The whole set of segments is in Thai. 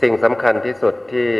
สิ่งสำคัญที่สุดที่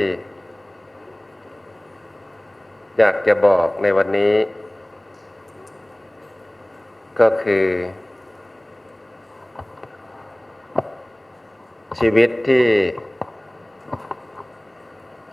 อยากจะบอกในวันนี้ ก็คือ ชีวิตที่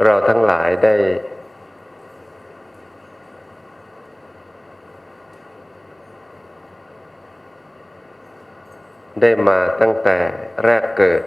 เราทั้งหลายได้ ได้มาตั้งแต่แรกเกิด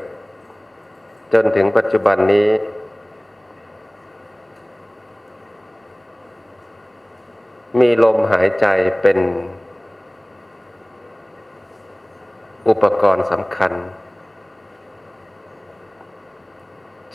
จนถึงปัจจุบันนี้ มีลมหายใจเป็น อุปกรณ์สำคัญ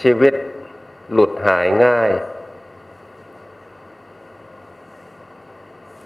ชีวิตหลุดหายง่าย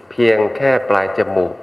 เพียงแค่ปลายจมูก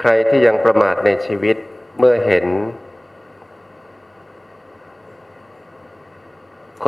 ใครที่ยังประมาทในชีวิตเมื่อเห็น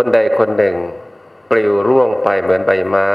คนใดคนหนึ่ง ปลิวร่วงไปเหมือนใบไม้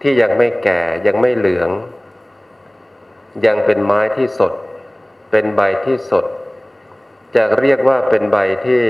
ที่ยังไม่แก่ยังไม่เหลือง ยังเป็นไม้ที่สด เป็นใบที่สดจะเรียกว่าเป็นใบที่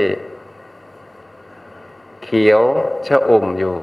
เขียวชะอุ่มอยู่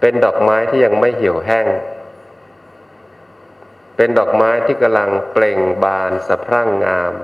เป็นดอกไม้ที่ยังไม่เหี่ยวแห้ง เป็นดอกไม้ที่กำลังเปล่งบานสะพรั่งงาม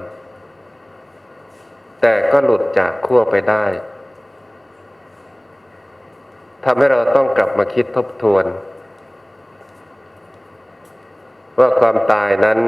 แต่ก็หลุดจากขั้วไปได้ทำให้เราต้องกลับมาคิดทบทวน ว่าความตายนั้น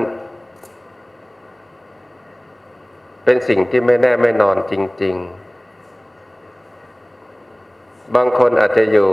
เป็นสิ่งที่ไม่แน่ไม่นอนจริง ๆ บางคนอาจจะอยู่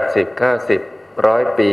80 90ร้อยปี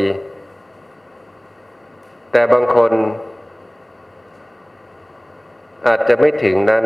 แต่บางคนอาจจะไม่ถึงนั้น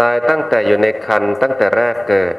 ตายตั้งแต่อยู่ในคันตั้งแต่แรกเกิด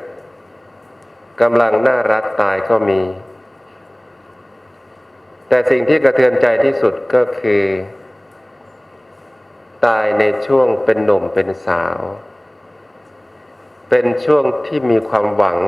กำลังน่ารักตายก็มี แต่สิ่งที่กระเทือนใจที่สุดก็คือ ตายในช่วงเป็นหนุ่มเป็นสาว เป็นช่วงที่มีความหวัง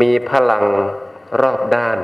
มีพลังรอบด้าน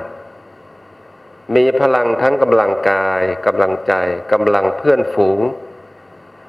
มีพลังทั้งกำลังกายกำลังใจกำลังเพื่อนฝูง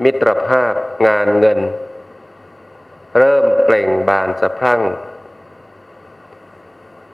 มิตรภาพงานเงิน เริ่มเปล่งบานสะพรั่ง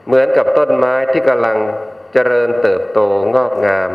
เหมือนกับต้นไม้ที่กำลังเจริญเติบโตงอกงาม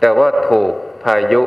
แต่ว่าถูกพายุ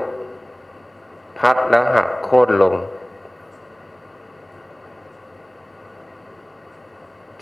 พัดแล้วหักโค่นลง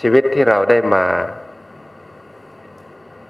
ชีวิตที่เราได้มา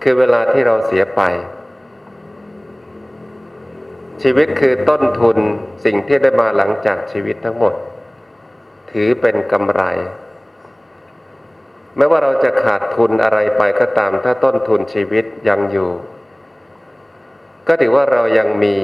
คือเวลาที่เราเสียไป ชีวิตคือต้นทุนสิ่งที่ได้มาหลังจากชีวิตทั้งหมด ถือเป็นกำไรไม่ว่าเราจะขาดทุนอะไรไปก็ตาม ถ้าต้นทุนชีวิตยังอยู่ ก็ถือว่าเรายังมี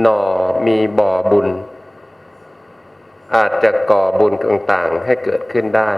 หน่อมีบ่อบุญ อาจจะก่อบุญต่างๆให้เกิดขึ้นได้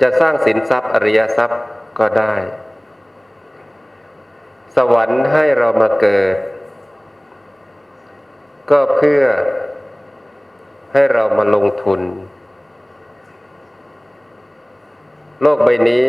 จะสร้างสินทรัพย์อริยทรัพย์ก็ได้ สวรรค์ให้เรามาเกิด ก็เพื่อ ให้เรามาลงทุน โลกใบนี้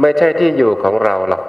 ไม่ใช่ที่อยู่ของเราหรอก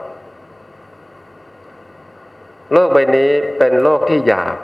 โลกใบนี้เป็นโลกที่หยาบ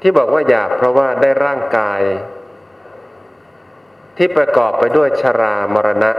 ที่บอกว่าหยาบเพราะว่าได้ร่างกาย ที่ประกอบไปด้วยชรามรณะ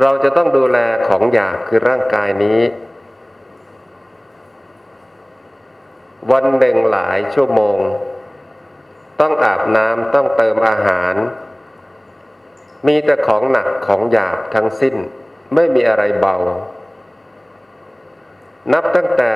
เราจะต้องดูแลของหยาบคือร่างกายนี้ วันหนึ่งหลายชั่วโมง ต้องอาบน้ำต้องเติมอาหาร มีแต่ของหนักของหยาบทั้งสิ้นไม่มีอะไรเบา นับตั้งแต่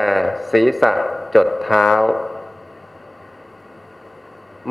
ศีรษะจดเท้า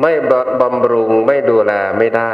ไม่บบำรุงไม่ดูแลไม่ได้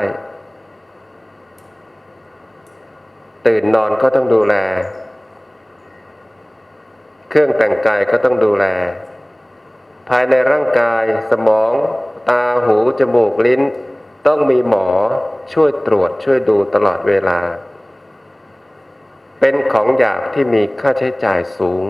ตื่นนอนก็ต้องดูแล เครื่องแต่งกายก็ต้องดูแล ภายในร่างกาย สมอง ตาหู จมูกลิ้น ต้องมีหมอช่วยตรวจช่วยดูตลอดเวลา เป็นของหยาบที่มีค่าใช้จ่ายสูง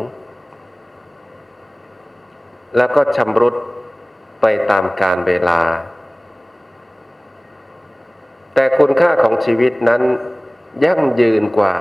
แล้วก็ชำรุดไปตามกาลเวลา แต่คุณค่าของชีวิตนั้นยั่งยืนกว่า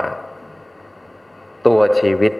ตัวชีวิต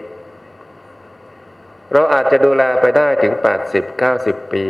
เราอาจจะดูแลไปได้ถึง 80-90 ปี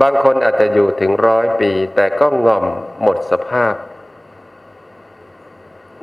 บางคนอาจจะอยู่ถึงร้อยปี แต่ก็ง่อมหมดสภาพ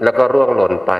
แล้วก็ร่วงหล่นไป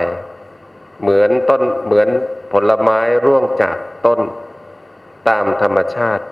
เหมือนต้นเหมือนผลไม้ร่วงจากต้นตามธรรมชาติ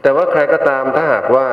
แต่ว่าใครก็ตามถ้าหากว่า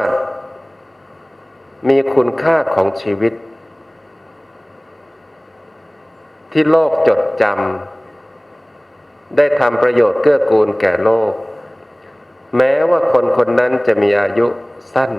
มีคุณค่าของชีวิต ที่โลกจดจำได้ทำประโยชน์เกื้อกูลแก่โลก แม้ว่าคนคนนั้นจะมีอายุสั้น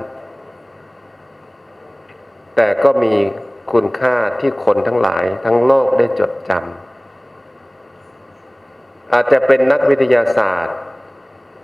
แต่ก็มีคุณค่าที่คนทั้งหลายทั้งโลกได้จดจำอาจจะเป็นนักวิทยาศาสตร์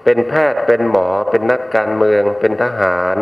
เป็นแพทย์เป็นหมอ เป็นนักการเมือง เป็นทหาร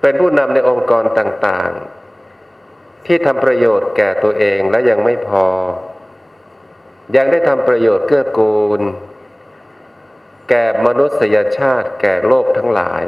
เป็นผู้นำในองค์กรต่างๆ ที่ทำประโยชน์แก่ตัวเองและยังไม่พอ ยังได้ทำประโยชน์เกื้อกูล แก่มนุษยชาติแก่โลกทั้งหลาย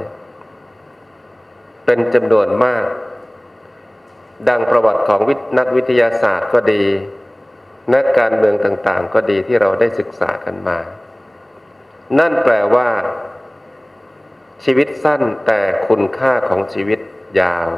เป็นจำนวนมาก ดังประวัติของวินักวิทยาศาสตร์ก็ดี นักการเมืองต่างๆ ก็ดีที่เราได้ศึกษากันมา นั่นแปลว่า ชีวิตสั้นแต่คุณค่าของชีวิตยาว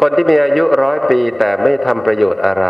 คนที่มีอายุร้อยปีแต่ไม่ทำประโยชน์อะไร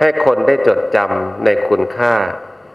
ให้คนได้จดจำในคุณค่า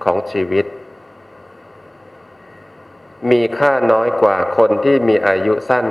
ของชีวิต มีค่าน้อยกว่าคนที่มีอายุสั้น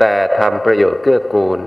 แต่ทำประโยชน์เกื้อกูล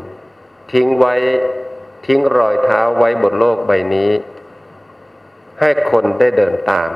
ทิ้งไว้ทิ้งรอยเท้าไว้บนโลกใบนี้ ให้คนได้เดินตาม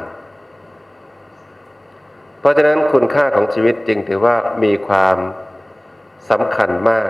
เพราะฉะนั้นคุณค่าของชีวิตจึงถือว่ามีความ สำคัญมาก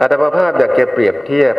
อาตมาภาพอยากจะเปรียบเทียบ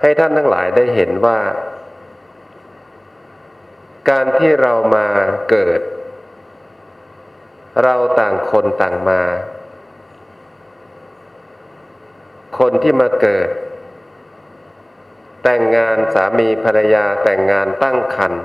ให้ท่านทั้งหลายได้เห็นว่า การที่เรามาเกิด เราต่างคนต่างมา คนที่มาเกิด แต่งงานสามีภรรยาแต่งงานตั้งครรภ์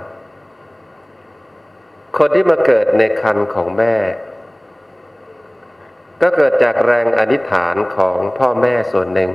คนที่มาเกิดในคันของแม่ ก็เกิดจากแรงอธิษฐานของพ่อแม่ส่วนหนึ่ง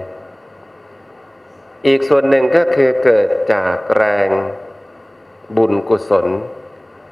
อีกส่วนหนึ่งก็คือเกิดจากแรงบุญกุศล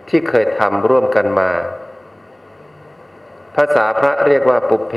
ที่เคยทำร่วมกันมา ภาษาพระเรียกว่าปุเพ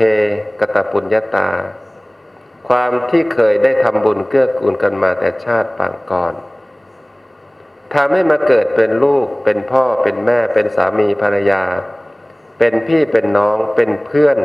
กตปุญญาตา ความที่เคยได้ทำบุญเกื้อกูลกันมาแต่ชาติปางก่อนทำให้มาเกิดเป็นลูกเป็นพ่อเป็นแม่เป็นสามีภรรยา เป็นพี่เป็นน้องเป็นเพื่อน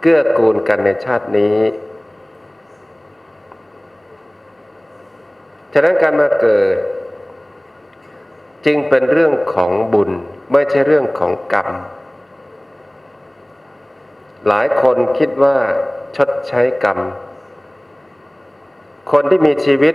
เกื้อกูลกันในชาตินี้ ฉะนั้นการมาเกิด จึงเป็นเรื่องของบุญไม่ใช่เรื่องของกรรม หลายคนคิดว่าชดใช้กรรม คนที่มีชีวิต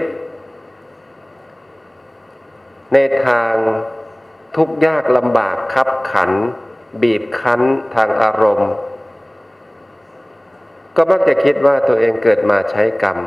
ในทางทุกข์ยากลำบากคับขัน บีบคั้นทางอารมณ์ ก็มักจะคิดว่าตัวเองเกิดมาใช้กรรม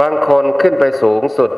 บางคนขึ้นไปสูงสุด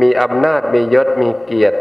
มีอำนาจมียศมีเกียรติ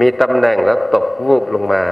มีตำแหน่งแล้วตกวูบลงมา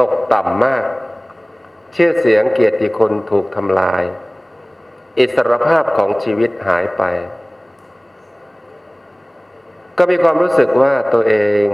ตกต่ำมาก เชื่อเสียงเกียรติคนถูกทำลาย อิสรภาพของชีวิตหายไป ก็มีความรู้สึกว่าตัวเอง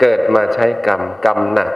เกิดมาใช้กรรมกรรมหนัก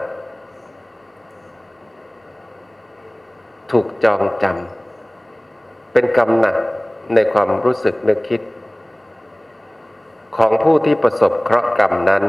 ถูกจองจำเป็นกรรมหนักในความรู้สึกนึกคิด ของผู้ที่ประสบเคราะห์กรรมนั้น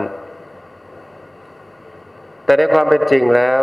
แต่ในความเป็นจริงแล้ว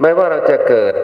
ไม่ว่าเราจะเกิด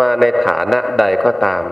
มาในฐานะใดก็ตาม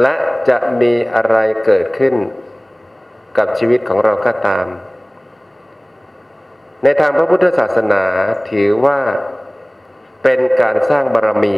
และจะมีอะไรเกิดขึ้นกับชีวิตของเราก็ตาม ในทางพระพุทธศาสนาถือว่าเป็นการสร้างบารมี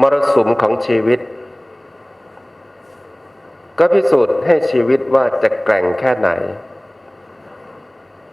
มรสุมของชีวิต ก็พิสูจน์ให้ชีวิตว่าจะแกร่งแค่ไหน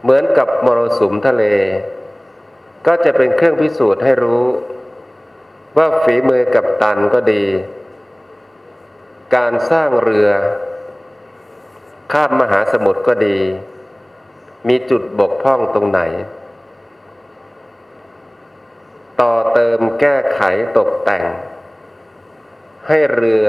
เหมือนกับมรสุมทะเล ก็จะเป็นเครื่องพิสูจน์ให้รู้ ว่าฝีมือกับตันก็ดี การสร้างเรือ ข้ามมหาสมุทรก็ดี มีจุดบกพร่องตรงไหน ต่อเติมแก้ไขตกแต่ง ให้เรือ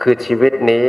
คือชีวิตนี้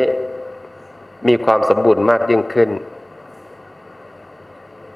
มีความสมบูรณ์มากยิ่งขึ้น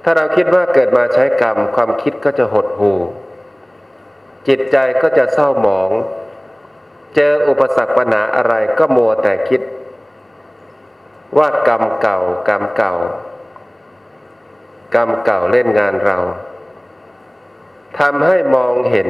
ถ้าเราคิดว่าเกิดมาใช้กรรม ความคิดก็จะหดหู่ จิตใจก็จะเศร้าหมอง เจออุปสรรคปัญหาอะไรก็มัวแต่คิด ว่ากรรมเก่ากรรมเก่า กรรมเก่าเล่นงานเราทำให้มองเห็น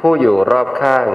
ผู้อยู่รอบข้าง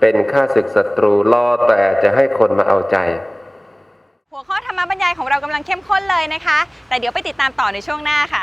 เป็นข้าศึกศัตรูรอแต่จะให้คนมาเอาใจ หัวข้อธรรมบรรยายของเรากำลังเข้มข้นเลยนะคะ แต่เดี๋ยวไปติดตามต่อในช่วงหน้าค่ะ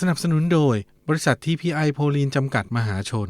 สนับสนุนโดย บริษัทที่พีไอโพลีนจำกัดมหาชน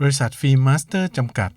บริษัทฟิล์มมาสเตอร์จำกัด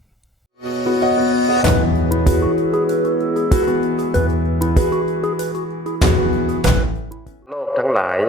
โลกทั้งหลาย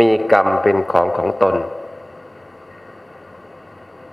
มีกรรมเป็นของของตน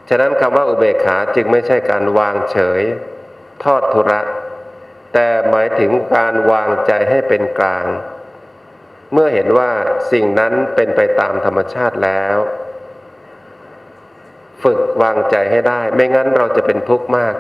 ฉะนั้นคำว่าอุเบกขาจึงไม่ใช่การวางเฉย ทอดทุระ แต่หมายถึงการวางใจให้เป็นกลาง เมื่อเห็นว่าสิ่งนั้นเป็นไปตามธรรมชาติแล้ว ฝึกวางใจให้ได้ ไม่งั้นเราจะเป็นทุกข์มาก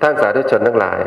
ท่านสาธุชนทั้งหลาย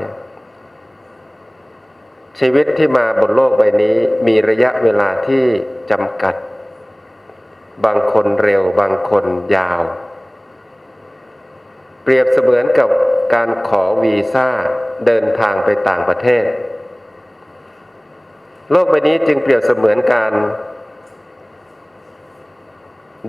ชีวิตที่มาบนโลกใบนี้มีระยะเวลาที่จำกัด บางคนเร็วบางคนยาว เปรียบเสมือนกับการขอวีซ่า เดินทางไปต่างประเทศ โลกใบนี้จึงเปรียบเสมือนการ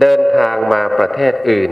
เดินทางมาประเทศอื่น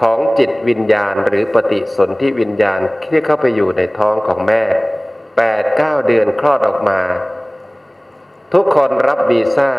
ของจิตวิญญาณหรือปฏิสนธิวิญญาณที่เข้าไปอยู่ในท้องของแม่แปดเก้าเดือนคลอดออกมา ทุกคนรับวีซ่า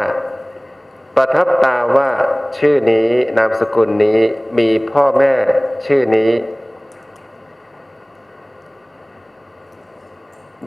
ประทับตาว่าชื่อนี้นามสกุลนี้มีพ่อแม่ชื่อนี้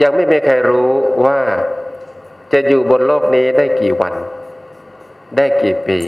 ยังไม่มีใครรู้ว่าจะอยู่บนโลกนี้ได้กี่วัน ได้กี่ปี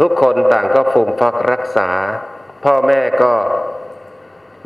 ทุกคนต่างก็ฟูมฟักรักษา พ่อแม่ก็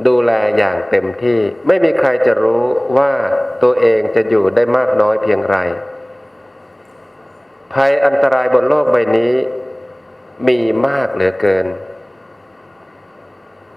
ดูแลอย่างเต็มที่ ไม่มีใครจะรู้ว่าตัวเองจะอยู่ได้มากน้อยเพียงไร ภัยอันตรายบนโลกใบนี้ มีมากเหลือเกิน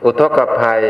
อุทกภัย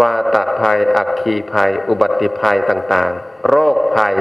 วาตภัย อัคคีภัย อุบัติภัยต่างๆ โรคภัย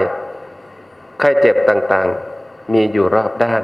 ไข้เจ็บต่างๆ มีอยู่รอบด้าน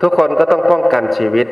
ทุกคนก็ต้องป้องกันชีวิต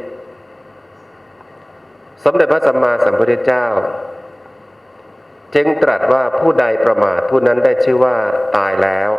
สมเด็จพระสัมมาสัมพุทธเจ้า จึงตรัสว่าผู้ใดประมาทผู้นั้นได้ชื่อว่าตายแล้ว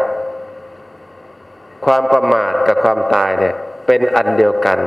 ความประมาทกับความตายเนี่ยเป็นอันเดียวกัน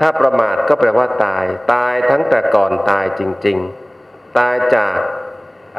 ถ้าประมาทก็แปลว่าตาย ตายทั้งแต่ก่อนตายจริง ๆ ตายจาก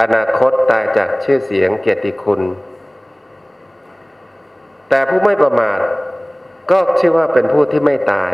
อนาคตตายจากชื่อเสียงเกียรติคุณ แต่ผู้ไม่ประมาทก็ชื่อว่าเป็นผู้ที่ไม่ตาย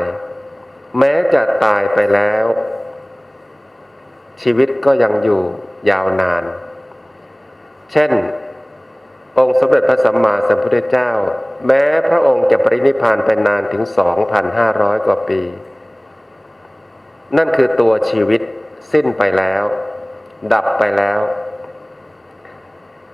แม้จะตายไปแล้ว ชีวิตก็ยังอยู่ยาวนาน เช่น องค์สมเด็จพระสัมมาสัมพุทธเจ้า แม้พระองค์จะปรินิพานไปนานถึง 2,500 กว่าปี นั่นคือตัวชีวิตสิ้นไปแล้ว ดับไปแล้ว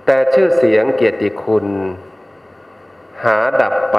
แต่ชื่อเสียงเกียรติคุณ หาดับไป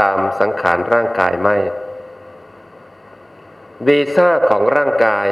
ตามสังขารร่างกายไม่ วีซ่าของร่างกาย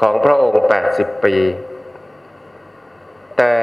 ของพระองค์ 80 ปี แต่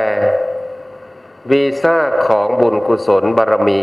วีซ่าของบุญกุศลบารมี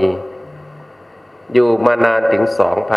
อยู่มานานถึง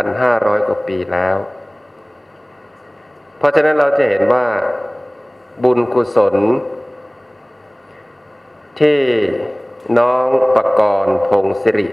2,500 กว่าปีแล้ว ราะฉะนั้นเราจะเห็นว่าบุญกุศล ที่น้องปกรณ์พงศิริ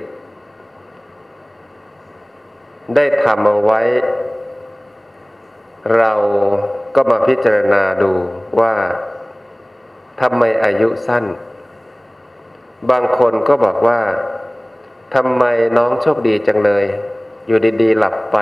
ได้ทำเอาไว้ เราก็มาพิจารณาดูว่าทำไมอายุสั้น บางคนก็บอกว่าทำไมน้องโชคดีจังเลย อยู่ดีๆ หลับไป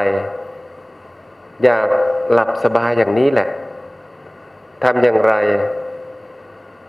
อยาก หลับสบายอย่างนี้แหละทำอย่างไร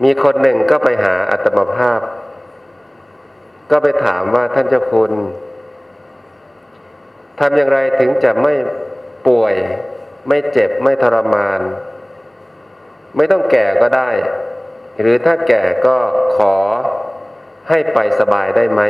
มีคนหนึ่งก็ไปหาอัตมภาพ ก็ไปถามว่าท่านเจ้าคุณทำอย่างไรถึงจะไม่ป่วย ไม่เจ็บไม่ทรมาน ไม่ต้องแก่ก็ได้ หรือถ้าแก่ก็ขอให้ไปสบายได้ไหม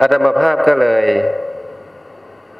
อาตมาภาพก็เลย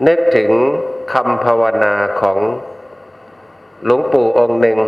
นึกถึง คำภาวนาของหลวงปู่องค์หนึ่ง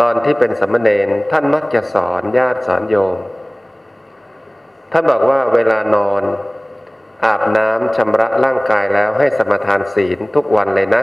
ตอนที่เป็นสมณเณรท่านมักจะสอนญาติสอนโยม ท่านบอกว่าเวลานอน อาบน้ำชำระร่างกายแล้วให้สมทานศีลทุกวันเลยนะ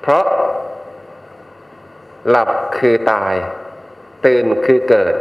เพราะ หลับคือตาย ตื่นคือเกิด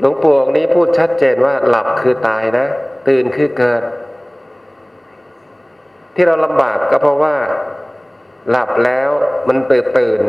หลวงปู่องค์นี้พูดชัดเจนว่าหลับคือตายนะ ตื่นคือเกิด ที่เราลำบากก็เพราะว่า หลับแล้วมันตื่นตื่น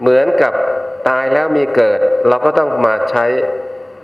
เหมือนกับตายแล้วมีเกิด เราก็ต้องมาใช้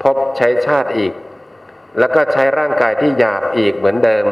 พบใช้ชาติอีก แล้วก็ใช้ร่างกายที่หยาบอีกเหมือนเดิม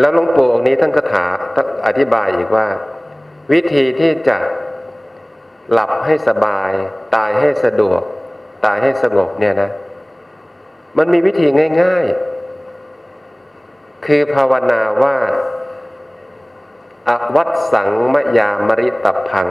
แล้วหลวงปู่องค์นี้ท่านก็ถาอธิบายอีกว่า วิธีที่จะหลับให้สบาย ตายให้สะดวก ตายให้สงบเนี่ยนะ มันมีวิธีง่าย ๆ คือภาวนาว่าอวัตสังมยามริตพัง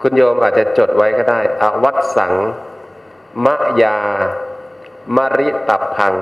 คุณโยมอาจจะจดไว้ก็ได้ อวัตสังมยามริตพัง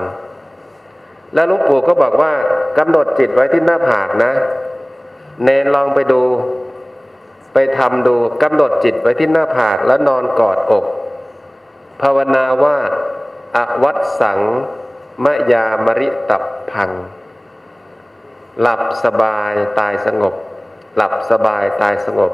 แล้วหลวงปู่ก็บอกว่ากำหนดจิตไว้ที่หน้าผากนะ เนนลองไปดู ไปทำดูกำหนดจิตไว้ที่หน้าผากแล้วนอนกอดอก ภาวนาว่า อวัตสังมยามริตับพัง หลับสบายตายสงบ หลับสบายตายสงบ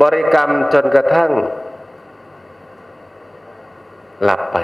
บริกรรมจนกระทั่ง หลับไป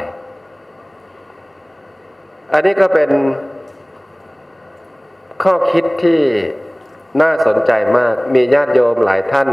อันนี้ก็เป็นข้อคิดที่น่าสนใจมาก มีญาติโยมหลายท่าน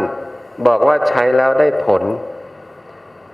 บอกว่าใช้แล้วได้ผล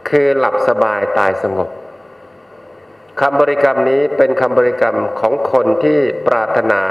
คือหลับสบายตายสงบ คำบริกรรมนี้เป็นคำบริกรรมของคนที่ปรารถนา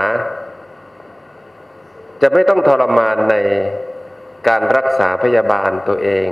จะไม่ต้องทรมานในการรักษาพยาบาลตัวเอง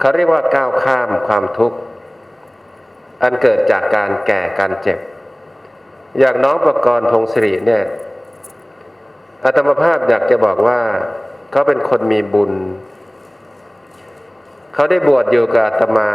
เขาเรียกว่าก้าวข้ามความทุกข์ อันเกิดจากการแก่การเจ็บ อย่างน้องประกรณ์พงศริเนี่ยอาตมภาพอยากจะบอกว่าเขาเป็นคนมีบุญ เขาได้บวชอยู่กับอาตมา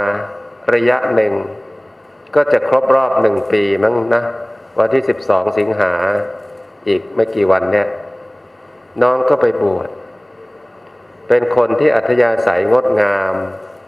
ระยะหนึ่ง ก็จะครบรอบหนึ่งปีมั้งนะ วันที่สิบสองสิงหาอีกไม่กี่วันเนี่ย น้องก็ไปบวชเป็นคนที่อัธยาศัยงดงาม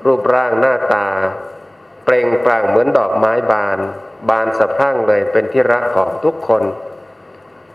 รูปร่างหน้าตา เปล่งปลั่งเหมือนดอกไม้บาน บานสะพรั่งเลยเป็นที่รักของทุกคน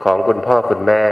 ของคุณพ่อคุณแม่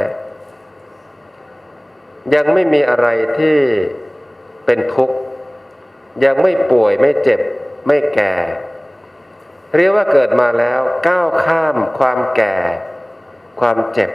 ยังไม่มีอะไรที่เป็นทุกข์ ยังไม่ป่วยไม่เจ็บไม่แก่ เรียกว่าเกิดมาแล้วก้าวข้ามความแก่ ความเจ็บ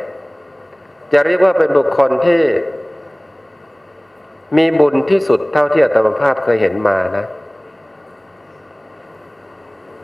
จะเรียกว่าเป็นบุคคลที่ มีบุญที่สุดเท่าที่อาตมาภาพเคยเห็นมานะ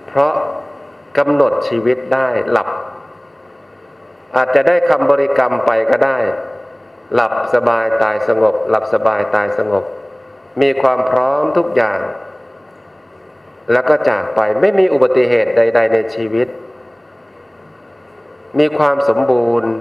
เพราะกำหนดชีวิตได้หลับ อาจจะได้คำบริกรรมไปก็ได้ หลับสบายตายสงบ หลับสบายตายสงบ มีความพร้อมทุกอย่าง แล้วก็จากไปไม่มีอุบัติเหตุใด ๆ ในชีวิต มีความสมบูรณ์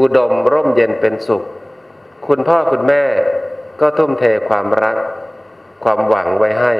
อุดมร่มเย็นเป็นสุข คุณพ่อคุณแม่ก็ทุ่มเทความรัก ความหวังไว้ให้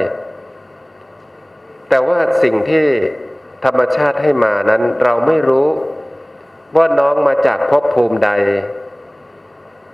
แต่ว่าสิ่งที่ธรรมชาติให้มานั้นเราไม่รู้ ว่าน้องมาจากภพภูมิใด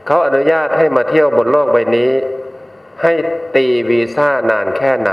เขาอนุญาตให้มาเที่ยวบนโลกใบนี้ ให้ตีวีซ่านานแค่ไหน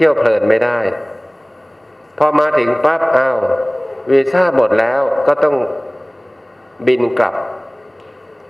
ที่ยวเพลินไม่ได้ พอมาถึงปั๊บอ้าววีซ่าหมดแล้วก็ต้องบินกลับ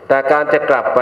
แต่การจะกลับไป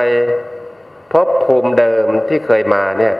พบภูมิเดิมที่เคยมาเนี่ย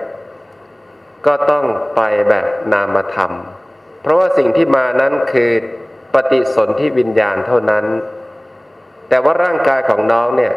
ก็ต้องไปแบบนามธรรม เพราะว่าสิ่งที่มานั้นคือปฏิสนธิวิญญาณเท่านั้น แต่ว่าร่างกายของน้องเนี่ย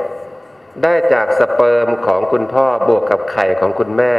ได้จากสเปิร์มของคุณพ่อบวกกับไข่ของคุณแม่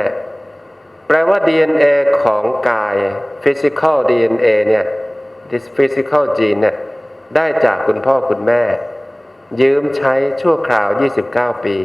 แปลว่า DNA ของกาย physical DNA เนี่ย this physical gene เนี่ยได้จากคุณพ่อคุณแม่ ยืมใช้ชั่วคราว 29 ปี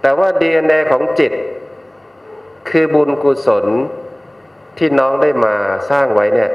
แต่ว่า DNA ของจิต คือบุญกุศลที่น้องได้มาสร้างไว้เนี่ย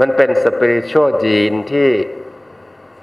มันเป็นสปิริตชัวจีนที่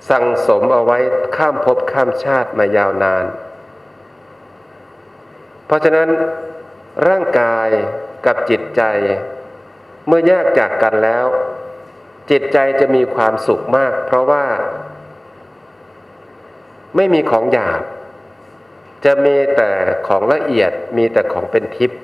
สั่งสมเอาไว้ข้ามภพข้ามชาติมายาวนาน เพราะฉะนั้น ร่างกายกับจิตใจ เมื่อแยกจากกันแล้ว จิตใจจะมีความสุขมาก เพราะว่า ไม่มีของหยาบจะมีแต่ของละเอียดมีแต่ของเป็นทิพย์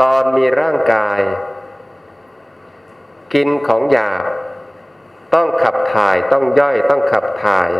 ตอนมีร่างกาย กินของหยาบต้องขับถ่ายต้องย่อยต้องขับถ่าย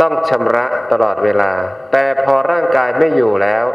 ต้องชำระตลอดเวลา แต่พอร่างกายไม่อยู่แล้ว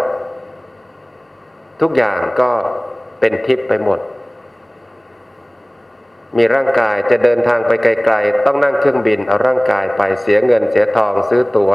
ทุกอย่างก็เป็นทิพย์ไปหมด มีร่างกายจะเดินทางไปไกล ๆ ต้องนั่งเครื่องบินเอาร่างกายไปเสียเงินเสียทองซื้อตัว๋ว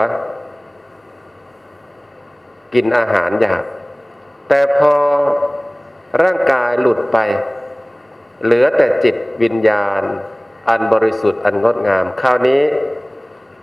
กินอาหารหยาบแต่พอร่างกายหลุดไป เหลือแต่จิตวิญญาณ อันบริสุทธิ์อันงดงาม คราวนี้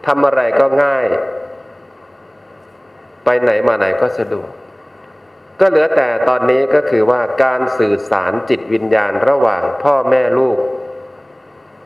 ทำอะไรก็ง่าย ไปไหนมาไหนก็สะดวก ก็เหลือแต่ตอนนี้ก็คือว่าการสื่อสารจิตวิญญาณระหว่างพ่อแม่ลูก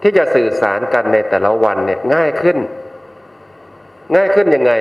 ที่จะสื่อสารกันในแต่ละวันเนี่ยง่ายขึ้น ง่ายขึ้นยังไง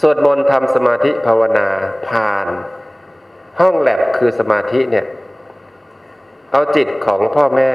สวดมนต์ทำสมาธิภาวนาผ่าน ห้องแลบคือสมาธิเนี่ย เอาจิตของพ่อแม่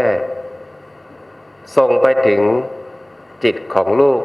ส่งไปถึงจิตของลูก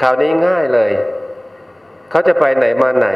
คราวนี้ง่ายเลย เขาจะไปไหนมาไหน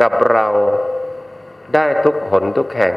กับเราได้ทุกหนทุกแห่ง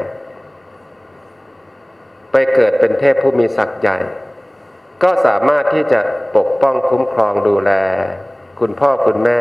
ไปเกิดเป็นเทพผู้มีศักดิ์ใหญ่ ก็สามารถที่จะปกป้องคุ้มครองดูแล คุณพ่อคุณแม่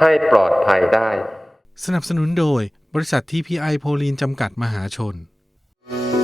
ให้ปลอดภัยได้ สนับสนุนโดยบริษัทที่พีไอโพลีนจำกัดมหาชนแล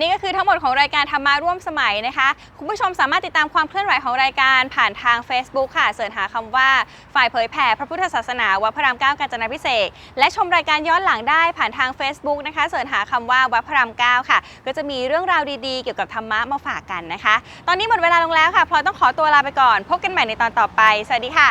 นี่ก็คือทั้งหมดของรายการธรรมาร่วมสมัยนะคะ คุณผู้ชมสามารถติดตามความเคลื่อนไหวของรายการผ่านทาง Facebook ค่ะเสิร์ชหาคำว่าฝ่ายเผยแผ่พระพุทธศาสนาวัดพระรามเก้ากาญจนาพิเศษและชมรายการย้อนหลังได้ผ่านทาง Facebook นะคะเสิร์ชหาคำว่าวัดพระรามเก้าค่ะ ก็จะมีเรื่องราวดีๆ เกี่ยวกับธรรมะมาฝากกันนะคะ ตอนนี้หมดเวลาลงแล้วค่ะพลอยต้องขอตัวลาไปก่อน พบกันใหม่ในตอนต่อไป สวัสดีค่ะ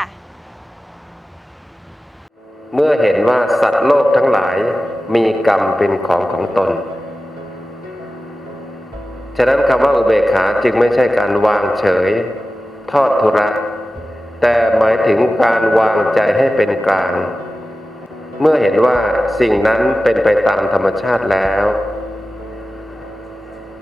เมื่อเห็นว่าสัตว์โลกทั้งหลายมีกรรมเป็นของของตน ฉะนั้นคำว่าอุเบกขาจึงไม่ใช่การวางเฉย ทอดทุระ แต่หมายถึงการวางใจให้เป็นกลาง เมื่อเห็นว่าสิ่งนั้นเป็นไปตามธรรมชาติแล้ว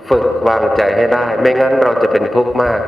ฝึกวางใจให้ได้ ไม่งั้นเราจะเป็นทุกข์มาก